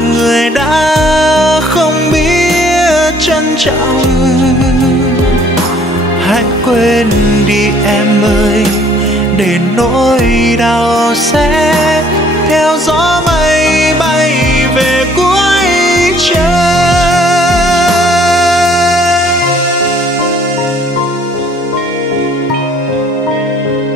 người đã không biết trân trọng. Hãy quên đi em ơi, để nỗi đau sẽ theo gió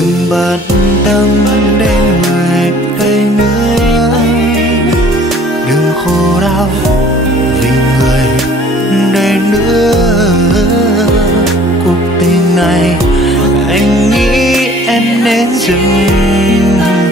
đừng bận tâm đến ngoài đây nữa đừng khổ đau vì người đây nữa. Cuộc tình này, anh nghĩ em nên dừng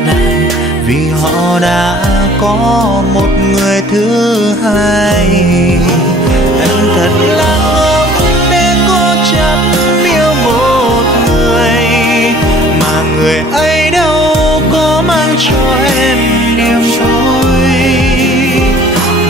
lại. Vì họ đã có một người thứ hai. Em thật là người ấy đâu có mang cho em niềm vui.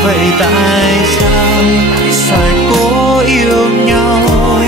Vậy tại sao phải cố yêu nhau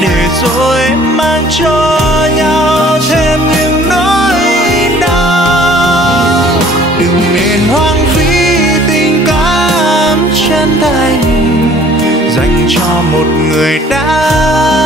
để rồi mang cho nhau thêm những nỗi đau? Đừng nên hoang phí tình cảm chân thành dành cho một người đã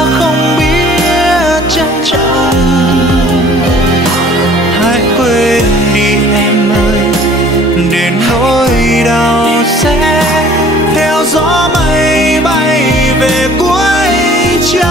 em ơi. Để nỗi đau sẽ theo gió mây bay về cuối trời.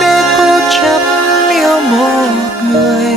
Để cố chấp yêu một người,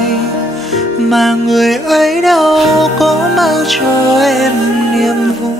mà người ấy đâu có mang cho em niềm vui.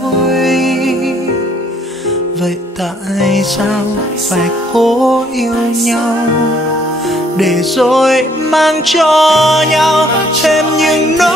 Vậy tại sao phải cố yêu nhau để rồi mang cho nhau thêm những nỗi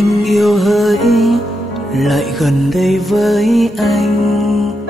anh yêu hỡi, lại gần đây với anh.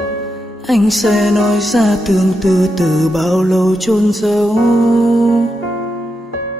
Anh sẽ nói ra tương tư từ bao lâu chôn giấu.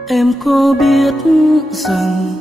Em có biết rằng,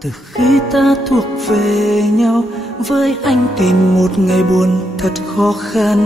từ khi ta thuộc về nhau, với anh tìm một ngày buồn thật khó khăn.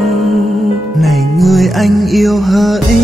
Này người anh yêu hỡi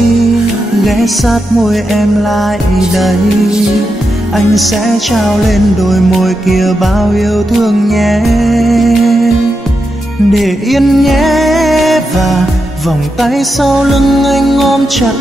ghé sát môi em lại đây anh sẽ trao lên đôi môi kia bao yêu thương nhé. Để yên nhé và vòng tay sau lưng anh ôm chặt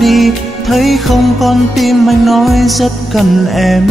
đi. Thấy không con tim anh nói rất cần em.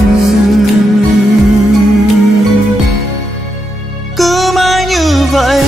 Cứ mãi như vậy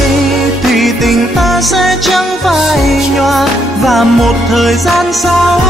thì tình ta sẽ chẳng phai nhòa. Và một thời gian sau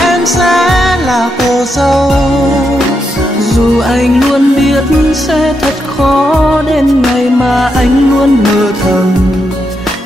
em sẽ là cô dù anh luôn biết sẽ thật khó đến ngày mà anh luôn mơ thầm.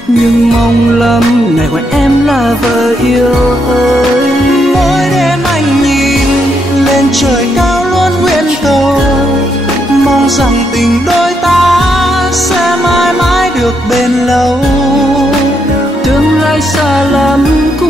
Nhưng mong lắm ngày gọi em là vợ yêu ơi. Mỗi đêm anh nhìn lên trời cao luôn nguyện cầu. Mong rằng tình đôi ta sẽ mãi mãi được bền lâu. Tương lai xa lắm cũng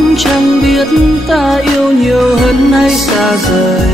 biết ta yêu nhiều hơn hay xa rời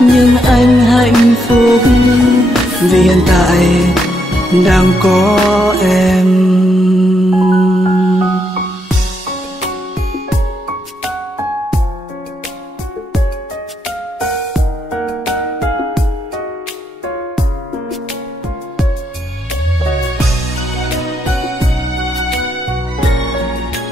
nhưng anh hạnh phúc vì hiện tại đang có em.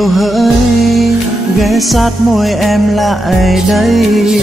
Yêu hỡi ghé sát môi em lại đây.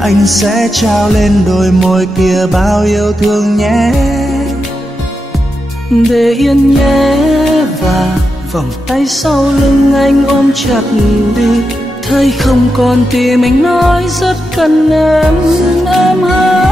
Anh sẽ trao lên đôi môi kia bao yêu thương nhé. Để yên nhé và vòng tay sau lưng anh ôm chặt đi. Thấy không còn tim anh nói rất cần em em hỡi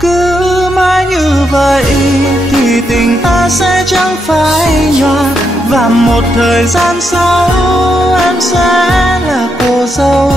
cứ mãi như vậy thì tình ta sẽ chẳng phai nhòa và một thời gian sau, em sẽ là cô dâu.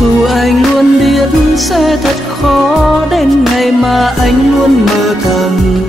Dù anh luôn biết sẽ thật khó đến ngày mà anh luôn mơ thầm.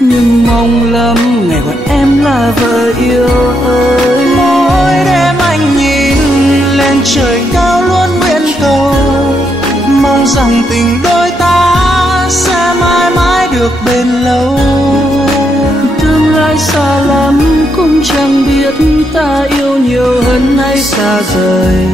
Nhưng mong lắm ngày gọi em là vợ yêu ơi. Mỗi đêm anh nhìn lên trời cao luôn nguyện cầu. Mong rằng tình đôi ta sẽ mãi mãi được bền lâu ai xa lắm cũng chẳng biết ta yêu nhiều hơn hay xa rời.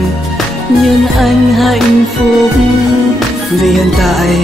Nhưng anh hạnh phúc vì hiện tại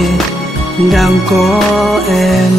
đang có em.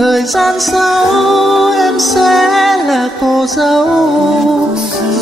Thời gian sau em sẽ là cô dâu.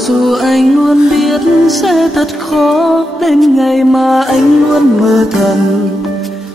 Dù anh luôn biết sẽ thật khó đến ngày mà anh luôn mơ thần,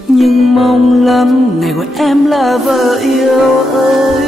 nhưng mong lắm ngày gọi em là vợ yêu ơi.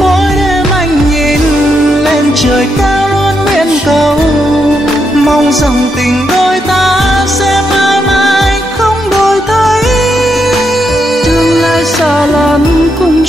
Mỗi đêm anh nhìn lên trời cao luôn nguyện cầu, mong rằng tình đôi ta sẽ mãi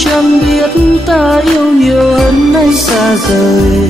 chẳng biết ta yêu nhiều hơn anh xa rời.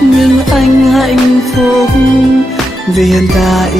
Nhưng anh hạnh phúc vì hiện tại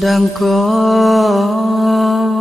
đang có.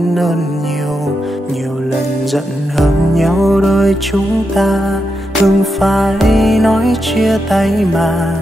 Muốn hơn nhiều nhiều lần giận hờn nhau đôi chúng ta thường phải nói chia tay mà.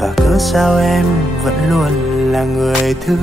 Và cớ sao em vẫn luôn là người thứ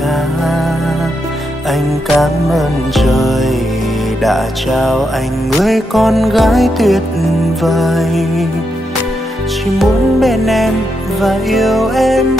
tha? Anh cảm ơn trời đã trao anh người con gái tuyệt vời. Chỉ muốn bên em và yêu em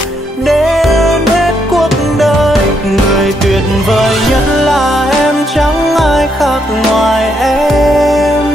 người tuyệt vời nhất là em, chẳng ai khác ngoài em.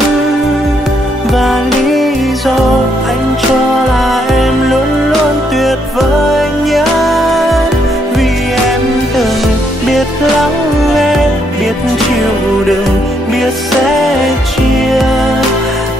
Và lý do anh cho là em luôn luôn tuyệt vời nhất. Vì em từng biết lắng nghe, biết chịu đựng, biết sẽ chia.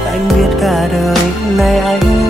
Anh biết cả đời này anh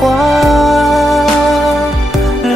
qua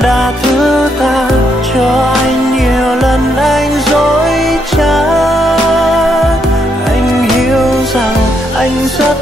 đã thứ tha cho anh nhiều lần anh dối trá. Anh hiểu rằng anh rất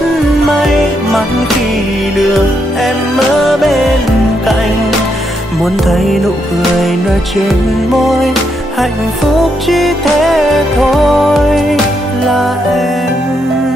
may mắn khi được em ở bên cạnh. Muốn thấy nụ cười nở trên môi, hạnh phúc chỉ thế thôi là em.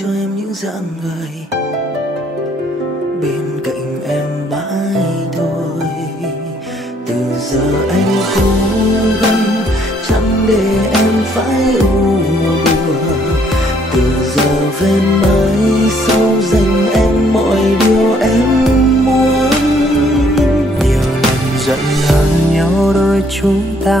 Chúng ta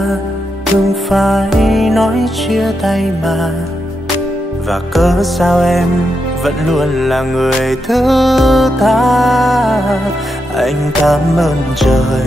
thường phải nói chia tay mà. Và cớ sao em vẫn luôn là người thứ tha? Anh cảm ơn trời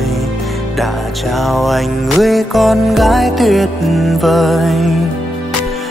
đã trao anh người con gái tuyệt vời.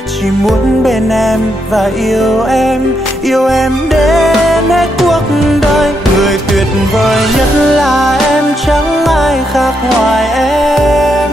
Chỉ muốn bên em và yêu em yêu em đến hết cuộc đời. Người tuyệt vời nhất là em, chẳng ai khác ngoài em.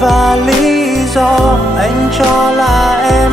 Và lý do anh cho là em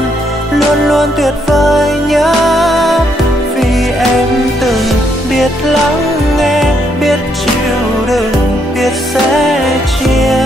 luôn luôn tuyệt vời nhất. Vì em từng biết lắng nghe, biết chịu đựng, biết sẽ chia.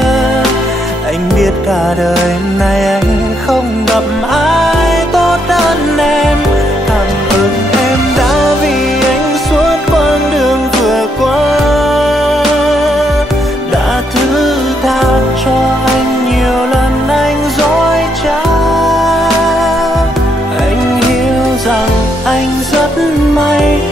Anh biết cả đời này anh không gặp ai.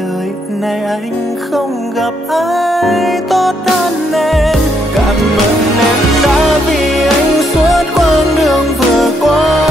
Đời này anh không gặp ai tốt hơn em. Cảm ơn em đã vì anh suốt quãng đường vừa qua.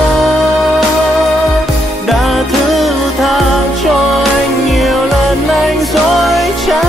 Đã thứ tha cho anh nhiều lần anh dối trá.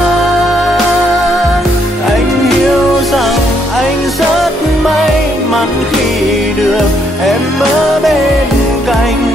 Anh hiểu rằng anh rất may mắn khi được em ở bên cạnh.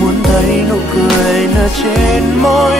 Muốn thấy nụ cười nở trên môi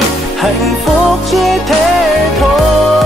hạnh phúc chỉ thế thôi.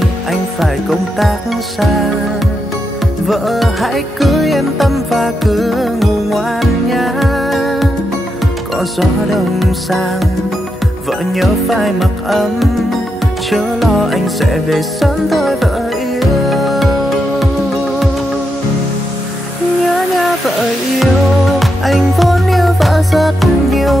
vợ yêu, anh vốn yêu vợ rất nhiều.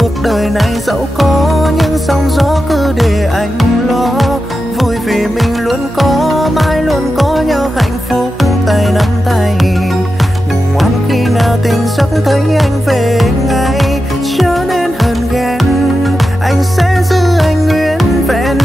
Cuộc đời này dẫu có những sóng gió cứ để anh lo. Vui vì mình luôn có, mãi luôn có nhau. Hạnh phúc tay nắm tay. Ngủ ngoan khi nào tình giấc thấy anh về ngay. Cho nên hờn ghen, anh sẽ giữ anh nguyên vẹn.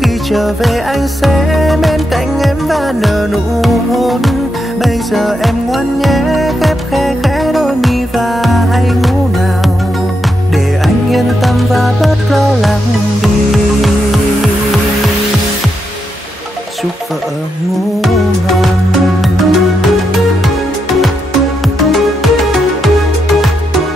Khi trở về, anh sẽ bên cạnh em và nở nụ hôn. Bây giờ em ngoan nhé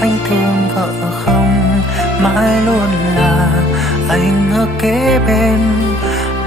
anh thương vợ không? Mãi luôn là anh ở kế bên.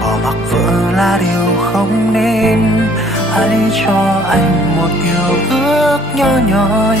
Bỏ mặc vợ là điều không nên. Hãy cho anh một điều ước nhỏ nhoi.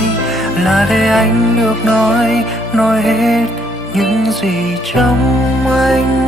Là để anh được nói nói hết những gì trong anh.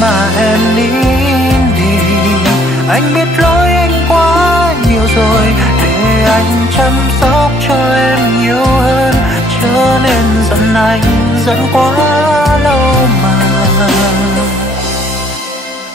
Mà em nín đi. Anh biết lỗi anh quá nhiều rồi, để anh chăm sóc cho em nhiều hơn. Cho nên giận anh giận quá lâu mà.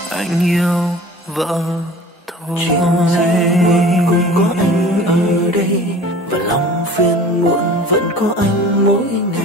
Anh yêu vợ thôi. Chuyện gì muộn cũng có anh ở đây, và lòng phiền muộn vẫn có anh mỗi ngày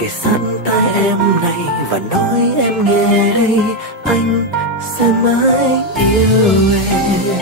kể sát tai em này và nói em nghe đây, anh sẽ mãi yêu em.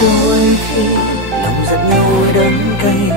Đôi khi lòng giận nhau đắng cay,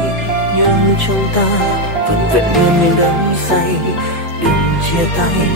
nhưng trong ta vẫn vẹn nguyên những đắm say. Đừng chia tay,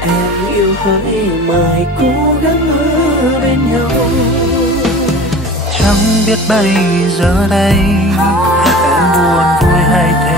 em yêu hỡi mãi cố gắng ở bên nhau. Chẳng biết bây giờ đây, em buồn vui hay thế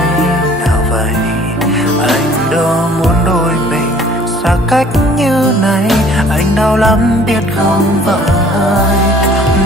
đâu muốn đôi mình. Xa cách như này, anh đau lắm biết không vợ ơi.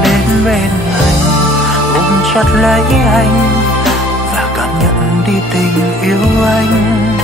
Đến bên anh ôm chặt lấy anh và cảm nhận đi tình yêu anh.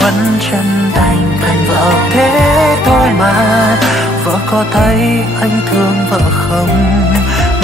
Vẫn chân thành thành vợ thế thôi mà. Vợ có thấy anh thương vợ không?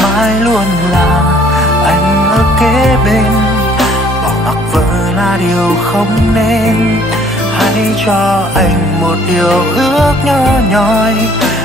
Mãi luôn là anh ở kế bên. Bỏ mặc vợ là điều không nên hãy cho anh một điều ước nhỏ nhoi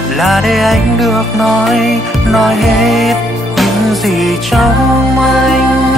là để anh được nói nói hết những gì trong anh.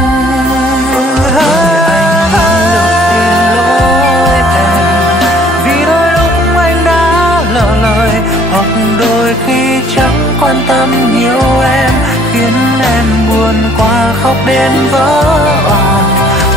Hoặc đôi khi chẳng quan tâm nhiều em, khiến em buồn quá khóc đến vỡ òa.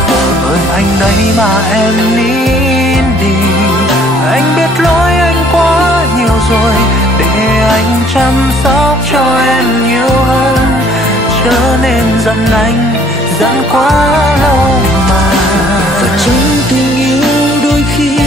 Vợ ơi anh đây mà em nín rồi, để anh chăm sóc cho em nhiều hơn. Trở nên giận anh, giận quá lâu mà. Và trong tình yêu đôi khi,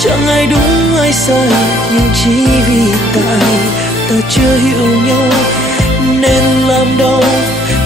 chẳng ai đúng, ai sai, nhưng chỉ vì tại ta chưa hiểu nhau, nên làm đau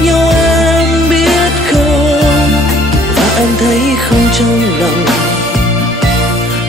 nhau em biết không? Và em thấy không trong lòng,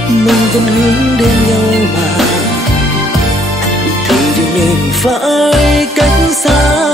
mình vẫn hướng đến nhau mà phải cách xa.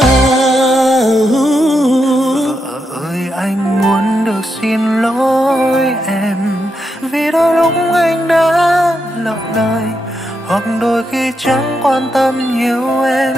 Vợ ơi, anh muốn được xin lỗi em, vì đôi lúc anh đã lỡ lời hoặc đôi khi chẳng quan tâm nhiều em,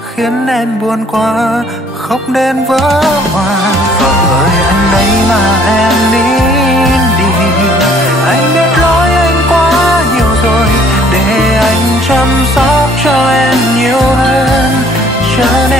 khiến em buồn quá, khóc đến vỡ hòa. Vợ ơi, anh đây mà em.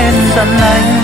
Chớ nên lạnh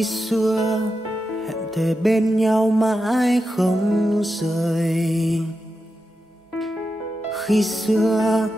khi xưa, hẹn thề bên nhau mãi không rời. Khi xưa,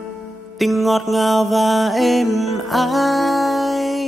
tình ngọt ngào và êm ái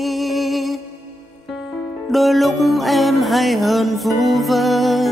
đôi lúc em hay hơn vu vơ,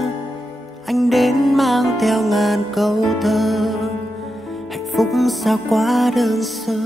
anh đến mang theo ngàn câu thơ. Hạnh phúc sao quá đơn sơ,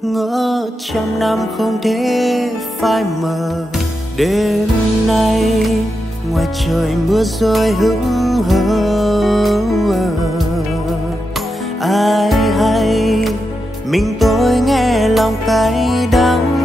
ngỡ trăm năm không thể phai mờ đêm nay ngoài trời mưa rơi hững hờ, ai hay mình tôi nghe lòng cay đắng.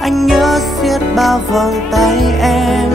Anh nhớ siết bao vòng tay em,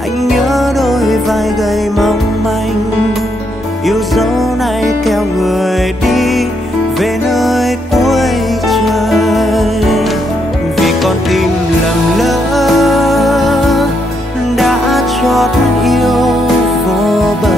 anh nhớ đôi vai gầy mong manh. Yêu dấu này theo người đi về nơi cuối trời con tim lầm lỡ, đã chót yêu vô bờ.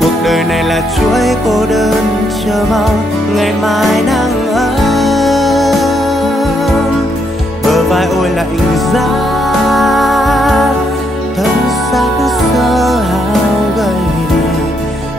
Cuộc đời này là chuỗi cô đơn chờ mong, ngày mai nắng ấm. Bờ vai ôi lạnh giá, thân xác sơ hao gầy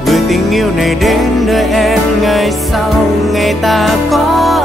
gửi tình yêu này đến nơi em, ngày sau ngày ta có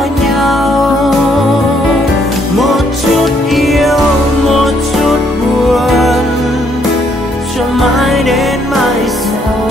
mãi đến mai sau.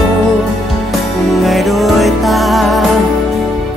Ngày đôi ta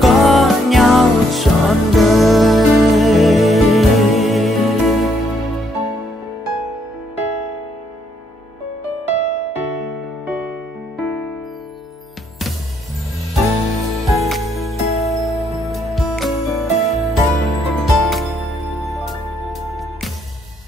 có nhau trọn đời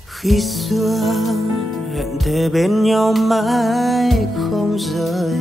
khi xưa hẹn thề bên nhau mãi không rời.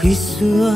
Khi xưa,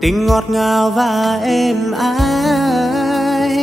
tình ngọt ngào và êm ái.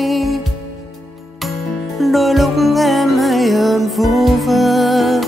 Đôi lúc em hay hơn vu vơ.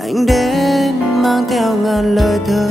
Anh đến mang theo ngàn lời thơ.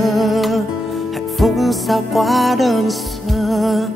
Hạnh phúc sao quá đơn sơ.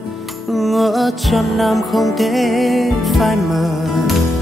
Ngỡ trăm năm không thể phai mờ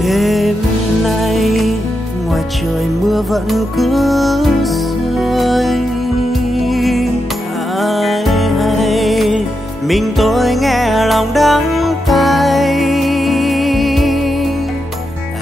đêm nay ngoài trời mưa vẫn cứ rơi. Ai hay, mình tôi nghe lòng đắng cay.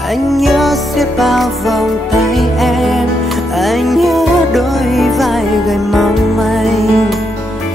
Anh nhớ siết bao vòng tay em, anh nhớ đôi vai gầy mong manh.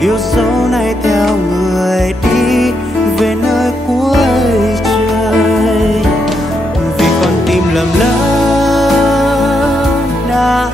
Yêu dấu này theo người đi về nơi cuối lầm lỡ đã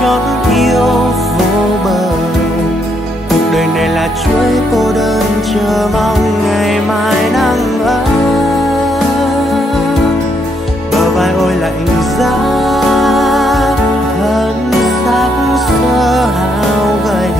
chót yêu vô bờ. Cuộc đời này là chuỗi cô đơn, chờ mong ngày mai nắng ấm. Bờ vai ôi lạnh giá, thân xác sơ hao gầy.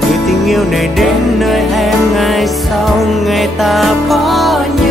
Từ tình yêu này đến nơi em, ngày sau ngày ta có nhau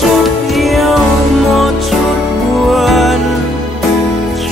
chút yêu, một chút buồn.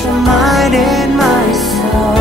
Cho mãi đến mai sau,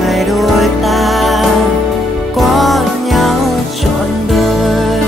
ngày đôi ta có nhau trọn đời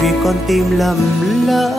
vì con tim lầm lỡ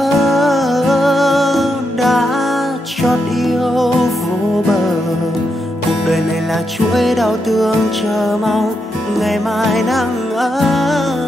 đã chót yêu vô bờ. Cuộc đời này là chuỗi đau thương chờ mong, ngày mai nắng ấm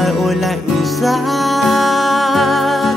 bờ ôi lạnh giá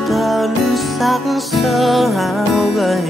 thân xác sơ hao gầy.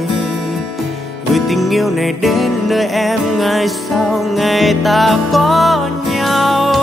Gửi tình yêu này đến nơi em ngày sau, ngày ta có nhau.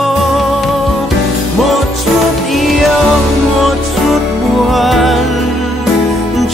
Một chút yêu, một chút buồn,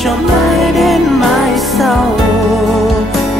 cho mãi đến mai sau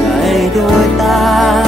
ngày đôi ta.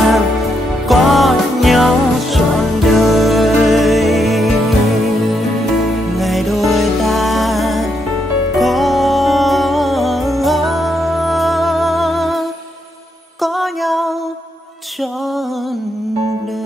Có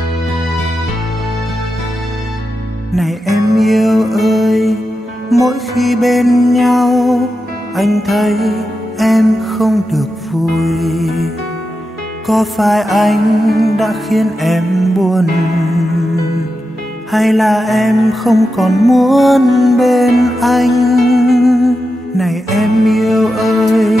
không còn muốn bên anh. Này em yêu ơi,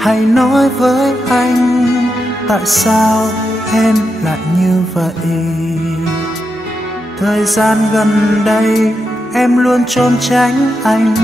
hãy nói với anh, tại sao em lại như vậy? Thời gian gần đây, em luôn trốn tránh anh,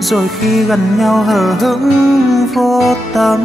rồi khi gần nhau hờ hững vô tâm.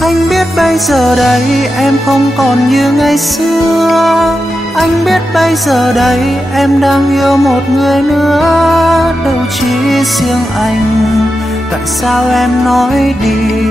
Anh biết bây giờ đây em không còn như ngày xưa anh biết bây giờ đây em đang yêu một người nữa. Đâu chỉ riêng anh. Tại sao em nói đi?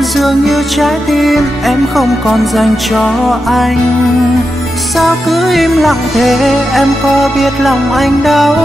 Dường như trái tim em không còn dành cho anh. Sao cứ im lặng thế? Em có biết lòng anh đau?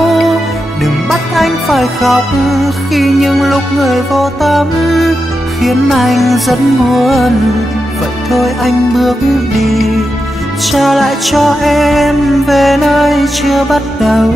Đừng bắt anh phải khóc khi những lúc người vô tâm khiến anh rất buồn vậy thôi anh bước đi trả lại cho em về nơi chưa bắt đầu.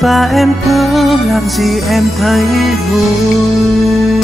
Và em cứ làm gì em thấy vui.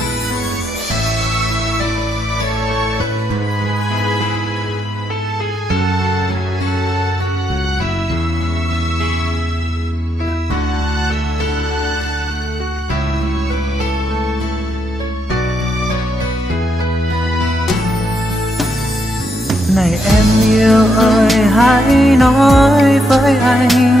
Hãy nói với anh,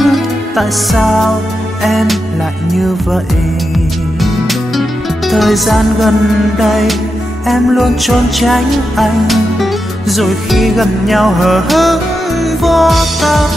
tại sao em lại như vậy? Thời gian gần đây, em luôn trốn tránh anh, rồi khi gần nhau hờ hững vô tâm.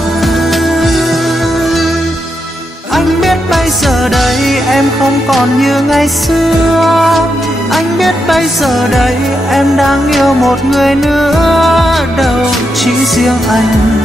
Anh biết bây giờ đây em không còn như ngày xưa. Anh biết bây giờ đây em đang yêu một người nữa đâu chỉ riêng anh.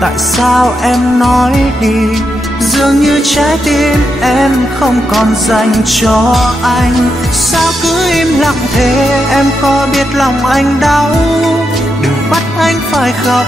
Tại sao em nói đi? Dường như trái tim em không còn dành cho anh. Sao cứ im lặng thế? Em có biết lòng anh đau? Đừng bắt anh phải khóc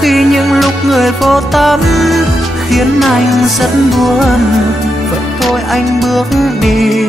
khi những lúc người vô tâm khiến anh rất buồn. Vậy thôi anh bước đi,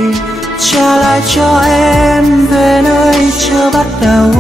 trả lại cho em về nơi chưa bắt đầu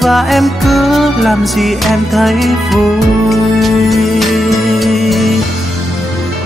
và em cứ làm gì em thấy vui.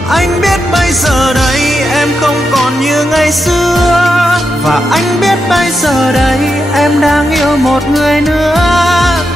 Anh biết bây giờ đây em không còn như ngày xưa. Và anh biết bây giờ đây em đang yêu một người nữa.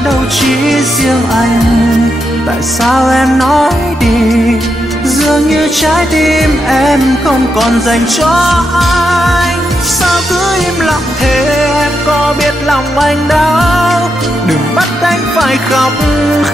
Đâu chỉ riêng anh, tại sao em nói đi? Dường như trái tim em không còn dành cho anh. Sao cứ im lặng thế? em có biết lòng anh đau. Đừng bắt anh phải khóc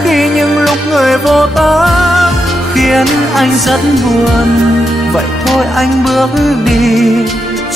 khi những lúc người vô tâm khiến anh rất buồn. Vậy thôi anh bước đi,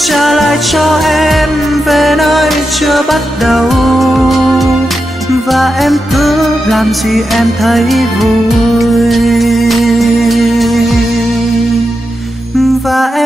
trả lại cho em về nơi chưa bắt đầu. Và em cứ làm gì em thấy vui. Và em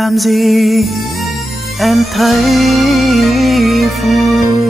làm gì em thấy vui?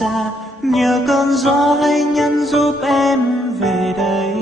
xa, nhờ cơn gió hay nhân giúp em về đây.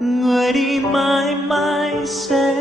Người đi mãi mãi sẽ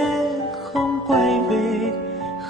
không quay về,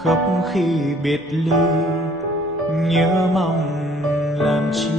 khóc khi biệt ly, nhớ mong làm chi.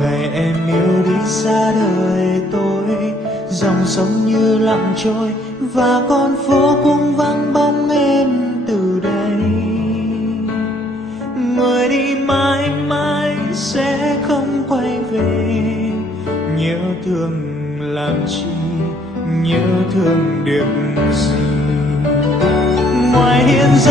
Ngày em yêu đi xa đời tôi, dòng sông như lặng trôi và con phố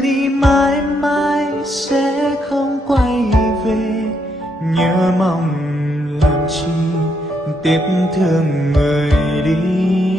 đi, mãi mãi sẽ không quay về. Nhớ mong làm chi tiếc thương người đi.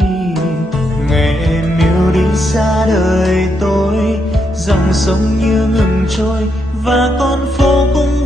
Ngày em yêu đi xa đời tôi, dòng sông như ngừng trôi và con phố cũng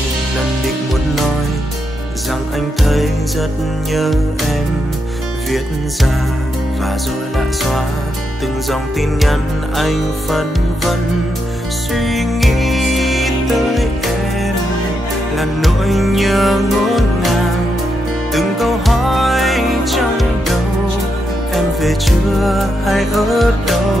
xưa hay ở đâu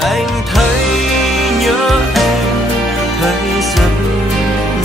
anh thấy nhớ em, thấy rất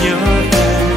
nhớ em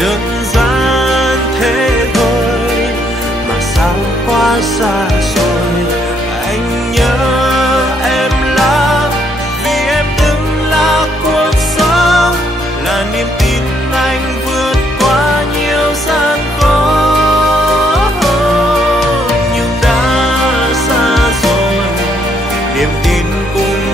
đơn giản thế thôi mà sao quá xa xôi?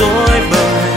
dối bời.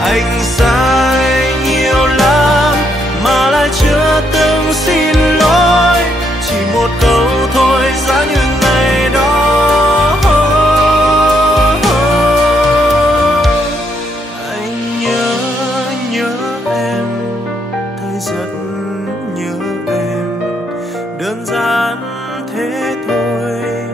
Anh sai nhiều lắm mà lại chưa từng xin lỗi. Chỉ một câu thôi, giá như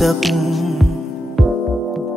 giấc.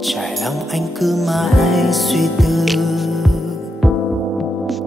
Trải lòng anh cứ mãi suy tư.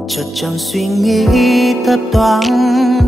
Chợt trong suy nghĩ thấp thoáng.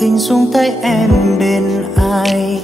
Hình dung thấy em bên ai.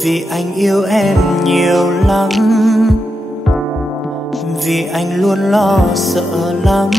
Vì anh yêu em nhiều lắm. Vì anh luôn lo sợ lắm.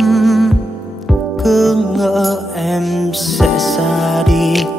Cứ ngỡ em sẽ xa đi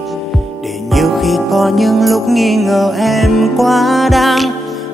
khi có những lúc nghi ngờ em quá đáng.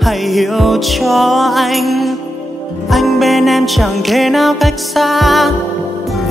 Hãy hiểu cho anh anh bên em chẳng thể nào cách xa.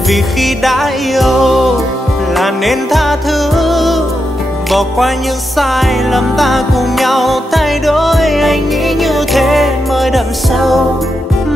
Vì khi đã yêu là nên tha thứ, bỏ qua những sai lầm ta cùng nhau thay đổi. Anh nghĩ như thế mới đậm sâu,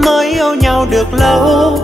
mới yêu nhau được lâu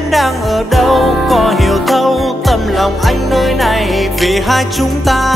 em đang ở đâu? Có hiểu thấu tâm lòng anh nơi này? Vì hai chúng ta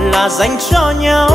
là dành cho nhau.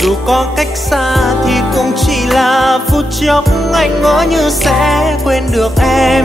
Dù có cách xa thì cũng chỉ là phút chốc. Anh ngỡ như sẽ quên được em.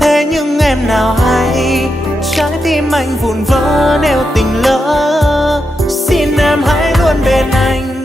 Thế nhưng em nào hay? Trái tim anh vụn vỡ, nếu tình lỡ, xin em hãy luôn bên anh.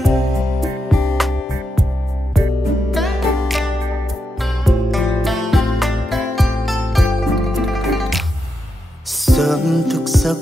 Sớm thức giấc.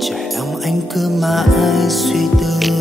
Trải lòng anh cứ mãi suy tư.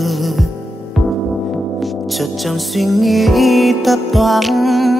Chợt trong suy nghĩ tấp thoáng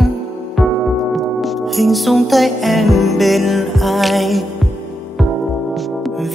hình dung thấy em bên ai.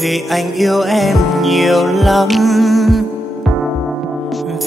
Vì anh yêu em nhiều lắm.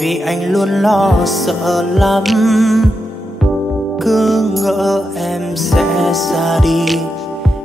Vì anh luôn lo sợ lắm. Cứ ngỡ em sẽ ra đi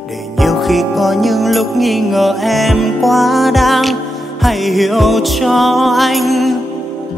để nhiều khi có những lúc nghi ngờ em quá đáng, hãy hiểu cho anh.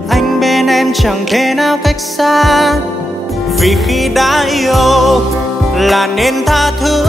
Anh bên em chẳng thể nào cách xa, vì khi đã yêu là nên tha thứ.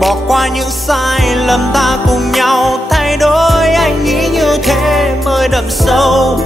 Bỏ qua những sai lầm ta cùng nhau, thay đổi anh nghĩ như thế mới đậm sâu.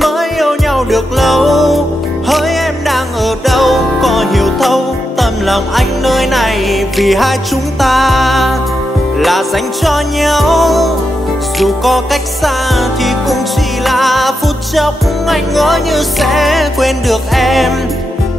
Mới yêu nhau được lâu, hỡi em đang ở đâu, có hiểu thấu tâm lòng anh nơi này vì hai chúng ta là dành cho nhau. Dù có cách xa thì cũng chỉ là phút chốc. Anh ngỡ như sẽ quên được em.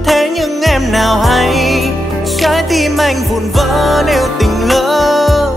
Thế nhưng em nào hay, trái tim anh vụn vỡ nếu tình lỡ.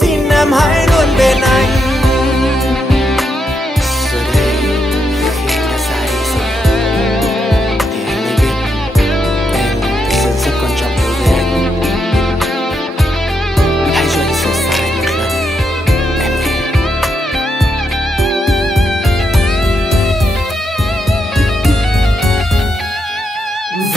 Xin em hãy luôn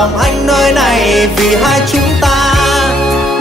lòng anh nơi này vì hai chúng ta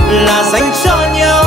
là dành cho nhau.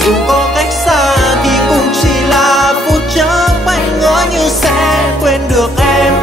Dù có cách xa thì cũng chỉ là phút chốc anh ngỡ như sẽ quên được em.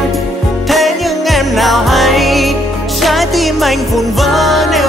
Thế nhưng em nào hay, trái tim anh vụn vỡ nên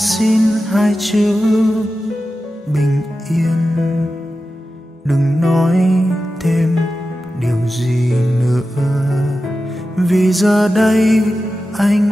xin hai chữ bình yên. Đừng nói thêm điều gì nữa. Vì giờ đây anh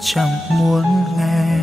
chẳng muốn nghe.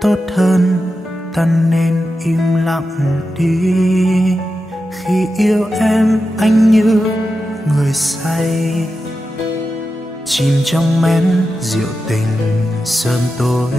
Tốt hơn ta nên im lặng đi. Khi yêu em anh như người say chìm trong men rượu tình sớm tối.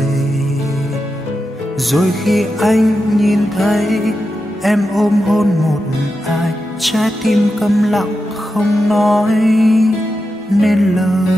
Rồi khi anh nhìn thấy em ôm hôn một ai, trái tim câm lặng không nói nên lời.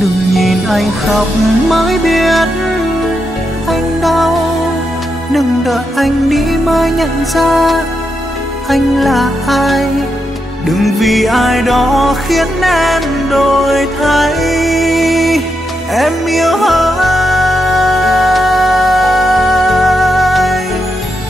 Đừng nhìn anh khóc mới biết anh đau, đừng đợi anh đi mới nhận ra anh là ai? Đừng vì ai đó khiến em đổi thay. Em yêu ai?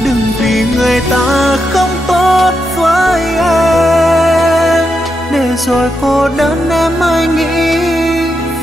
Đừng vì người ta không tốt với em. Để rồi cô đơn em ai nghĩ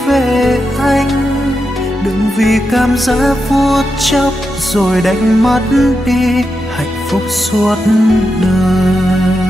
về anh? Đừng vì cảm giác phút chốc rồi đánh mất đi phúc suốt đời.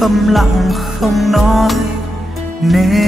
Thầm lặng không nói nên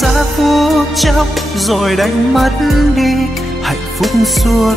giá cảm giác phút chốc, rồi đánh mất đi hạnh phúc suốt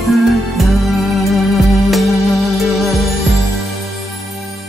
đời.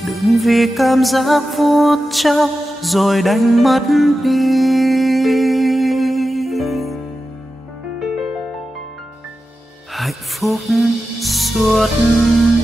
Đừng vì cảm giác phút chốc, rồi đánh mất đi. Hạnh phúc suốt đời.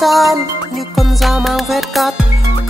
Gian như con da mang vết cắt.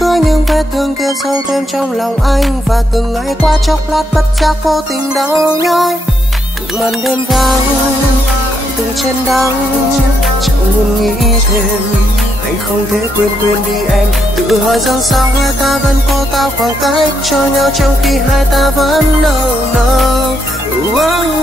Cứ những vết thương kia sâu thêm trong lòng anh và từng ngày qua chốc lát bất giác vô tình đau nhói. Màn đêm vắng từng trên đắng chẳng muốn nghĩ thêm. Anh không thể quên quên đi em. Tự hỏi rằng sao hai ta vẫn cố tạo khoảng cách cho nhau trong khi hai ta vẫn nâu nâu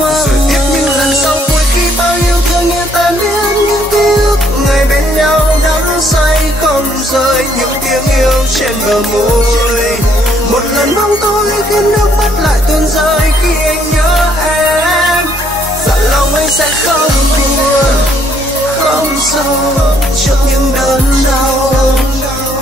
rồi tiếp những lần sau cuối khi bao yêu thương như tan biến những ký ức ngày bên nhau đắm say không rơi, những tiếng yêu trên bờ môi. Một lần mong tôi khiến nước mắt lại tuôn rơi, khi anh nhớ em. Dặn lòng anh sẽ không buồn, không sâu trước những đớn đau.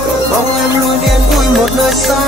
Cầu mong em luôn yên vui một nơi xa.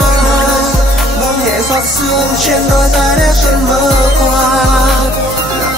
Buông nhẹ giọt sương trên đôi ta để cơn mơ qua.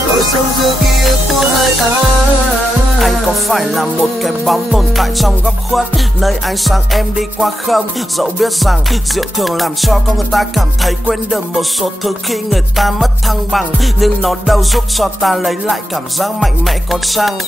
Lội sông giữa kia của hai ta anh có phải là một cái bóng tồn tại trong góc khuất, nơi ánh sáng em đi qua không? Dẫu biết rằng rượu thường làm cho con người ta cảm thấy quên được một số thứ khi người ta mất thăng bằng, nhưng nó đâu giúp cho ta lấy lại cảm giác mạnh mẽ có chăng?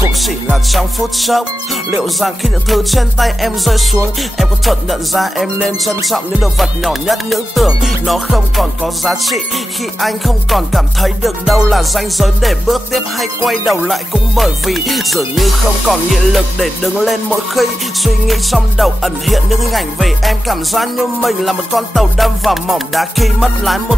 Cũng chỉ là trong phút chốc, liệu rằng khi những thứ trên tay em rơi xuống, em có chợt nhận ra em nên trân trọng những đồ vật nhỏ nhất, những tưởng nó không còn có giá trị? Khi anh không còn cảm thấy được đâu là ranh giới để bước tiếp hay quay đầu lại cũng bởi vì dường như không còn nghị lực để đứng lên mỗi khi suy nghĩ trong đầu ẩn hiện những hình ảnh về em. Cảm giác như mình là một con tàu đâm vào mỏm đá khi mất lái một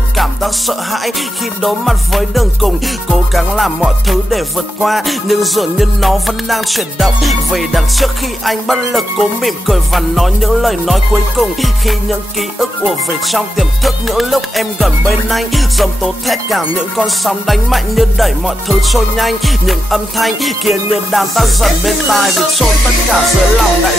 cảm giác sợ hãi khi đối mặt với đường cùng, cố gắng làm mọi thứ để vượt qua. Nhưng dường như nó vẫn đang chuyển động về đằng trước khi anh bất lực cố mỉm cười và nói những lời nói cuối cùng. Khi những ký ức ùa về trong tiềm thức, những lúc em gần bên anh dòng tố thét cảm những con sóng đánh mạnh như đẩy mọi thứ trôi nhanh. Những âm thanh kia như đàn ta dần bên tai vì trôn tất cả dưới lòng đại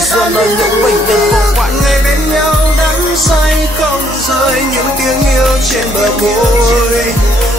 dương nơi những bình yên cô quạnh. Ngày bên nhau đắm say không rơi những tiếng yêu trên bờ môi.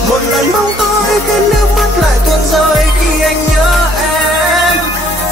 Một lần bóng tối khiến nước mắt lại tuôn rơi khi anh nhớ em.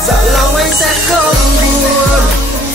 Dặn lòng anh sẽ không buồn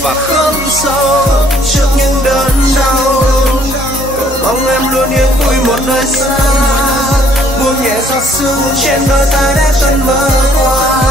và không sâu trước những đớn đau. Cầu mong em luôn yên vui một nơi xa buông nhẹ giọt sương trên đôi ta để cơn mơ qua.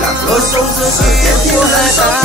Lạc lối sông giữa sự tiếc thương hai ta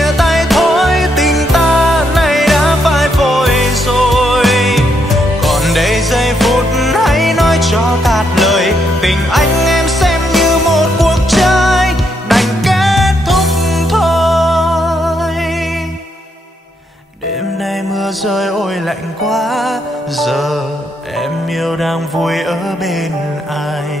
rơi ôi lạnh quá. Giờ em yêu đang vui ở bên ai?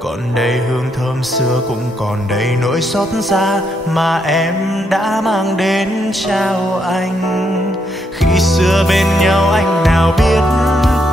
Còn đây hương thơm xưa cũng còn đây nỗi xót xa mà em đã mang đến trao anh. Khi xưa bên nhau anh nào biết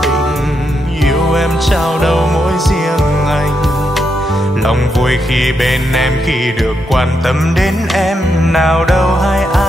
tình yêu em trao đâu mỗi riêng anh. Lòng vui khi bên em khi được quan tâm đến em nào đâu hay ai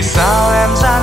vì sao em ra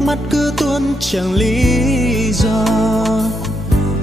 mắt cứ tuôn chẳng lý do.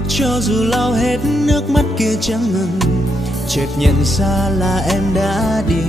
Cho dù lau hết nước mắt kia chẳng ngừng, chợt nhận ra là em đã đi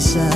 xa.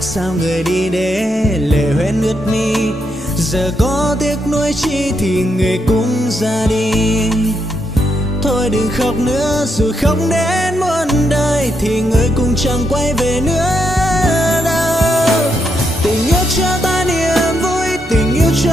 Sao người đi để lệ hoen ướt mi? Giờ có tiếc nuối chi thì người cũng ra đi. Thôi đừng khóc nữa, dù khóc đến muôn đời thì người cũng chẳng quay về nữa đâu. Tình yêu chia tay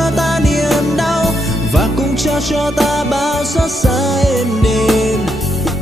cho ta niềm đau và cũng trao cho ta bao xót xa êm đềm.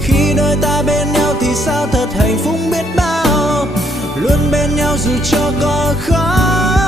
Khi đôi ta bên nhau thì sao thật hạnh phúc biết bao, luôn bên nhau dù cho có khó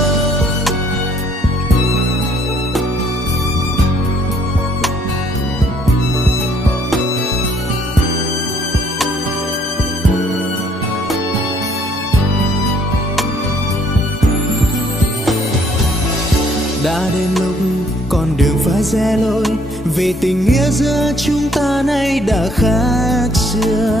giữa chúng ta nay đã khác xưa.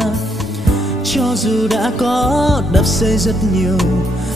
Cho dù đã có đập xây rất nhiều,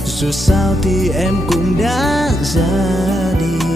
dù sao thì em cũng đã ra đi.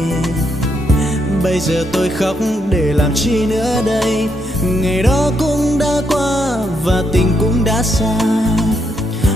Bây giờ tôi khóc để làm chi nữa đây? Ngày đó cũng đã qua và tình cũng đã xa.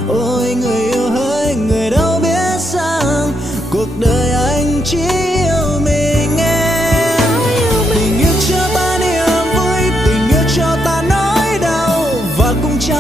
Ôi, người yêu hỡi người đâu biết rằng cuộc đời anh chỉ yêu mình.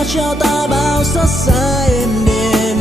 Cho ta bao xót xa êm đềm.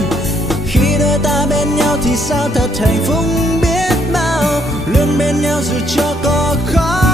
Khi đôi ta bên nhau thì sao thật hạnh phúc biết bao. Luôn bên nhau dù cho có khó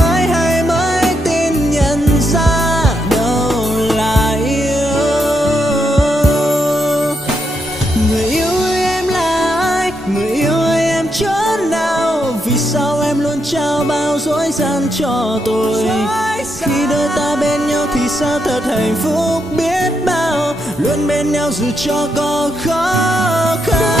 dù cho có khó khăn.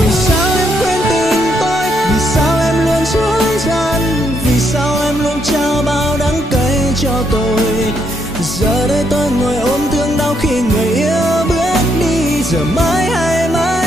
Vì sao em quên tình tôi? Vì sao em luôn xuống gian vì sao em luôn trao bao đắng cay cho tôi? Giờ đây tôi ngồi ôm thương đau khi người yêu bước đi. Giờ mãi hay mãi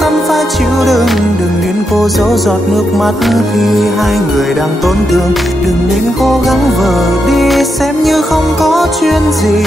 tâm phải chịu đựng đừng nên cố giấu giọt nước mắt khi hai người đang tổn thương. Đừng nên cố gắng vờ đi xem như không có chuyện gì.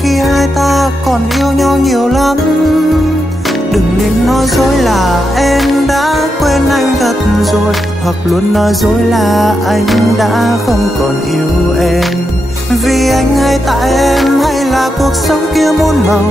Khi hai ta còn yêu nhau nhiều lắm, đừng nên nói dối là em đã quên anh thật rồi. Hoặc luôn nói dối là anh đã không còn yêu em. Vì anh hay tại em hay là cuộc sống kia muôn màu.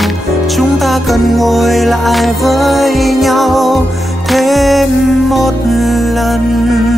Chúng ta cần ngồi lại với nhau thêm một lần.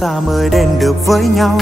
Ta mới đến được với nhau.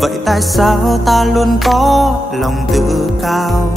Vậy tại sao ta luôn có lòng tự cao?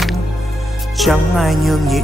Chẳng ai nhường nhịn,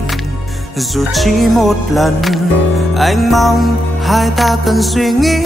dù chỉ một lần. Anh mong hai ta cần suy nghĩ.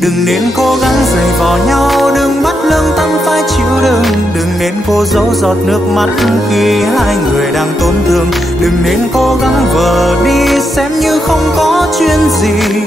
Đừng nên cố gắng giày vò nhau, đừng bắt lương tâm phải chịu đựng. Đừng nên cố giấu giọt nước mắt khi hai người đang tổn thương. Đừng nên cố gắng vờ đi xem như không có chuyện gì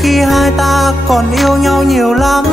khi hai ta còn yêu nhau nhiều lắm?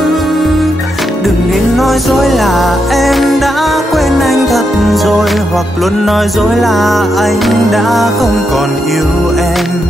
Đừng nên nói dối là em đã quên anh thật rồi, hoặc luôn nói dối là anh đã không còn yêu em.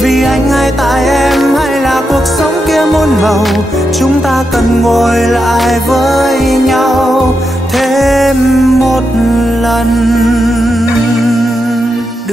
Vì anh hay tại em hay là cuộc sống kia muôn màu, chúng ta cần ngồi lại với nhau thêm một lần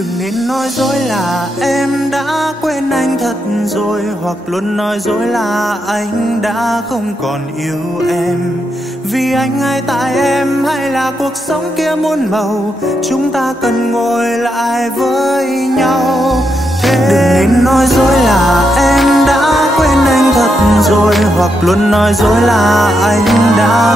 đừng nên nói dối là em đã quên anh thật rồi, hoặc luôn nói dối là anh đã không còn yêu em. Vì anh hay tại em hay là cuộc sống kia muôn màu, chúng ta cần ngồi lại với nhau. Đừng nên nói dối là em đã quên anh thật rồi, hoặc luôn nói dối là anh đã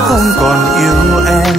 không còn yêu em.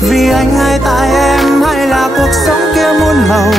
Vì anh hay tại em hay là cuộc sống kia muôn màu,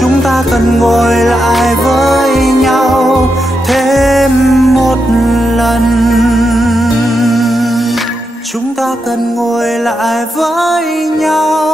chúng ta cần ngồi lại với nhau thêm một lần. Chúng ta cần ngồi lại với nhau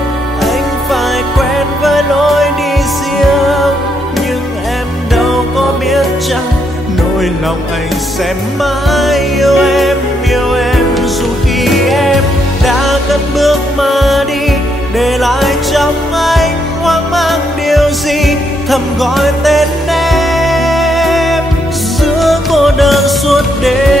thầm gọi tên em giữa cô đơn suốt đêm.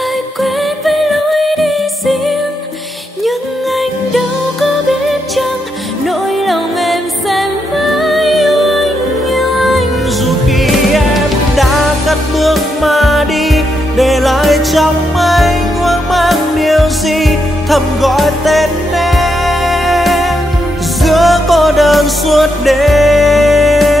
Suốt đêm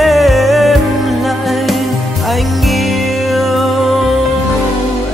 lại anh yêu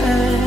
em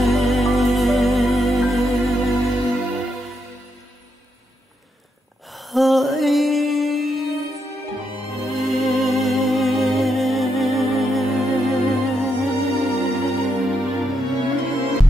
hỡi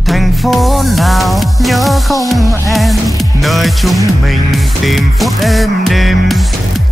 thành phố nào nhớ không em? Nơi chúng mình tìm phút êm đêm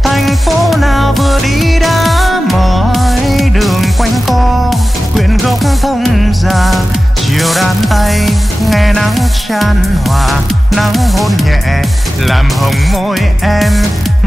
thành phố nào vừa đi đã mỏi đường quanh co quyện gốc thông già chiều đan tay nghe nắng chan hòa nắng hôn nhẹ làm hồng môi em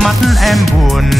mắt em buồn.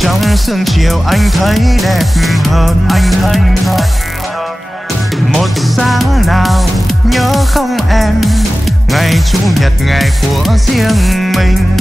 Trong sương chiều anh thấy đẹp hơn. Anh thấy một sáng nào nhớ không em ngày chủ nhật ngày của riêng mình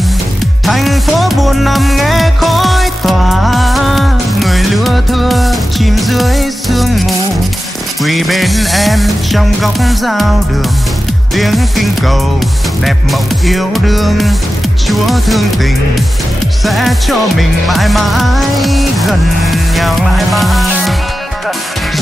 thành phố buồn nằm nghe khói tỏa. Người lưa thưa, chìm dưới sương mù. Quỳ bên em trong góc giao đường. Tiếng kinh cầu đẹp mộng yêu đương. Chúa thương tình sẽ cho mình mãi mãi gần nhau. Mãi mãi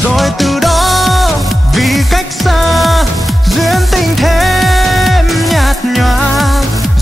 rồi từ đó, vì cách xa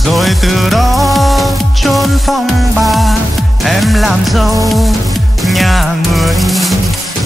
rồi từ đó chôn phong ba em làm dâu nhà người.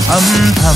Âm thầm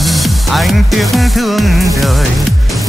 anh tiếc thương đời,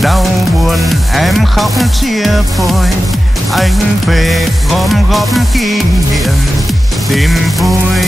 đau buồn em khóc chia phôi. Anh về gom góp kỷ niệm, tìm vui.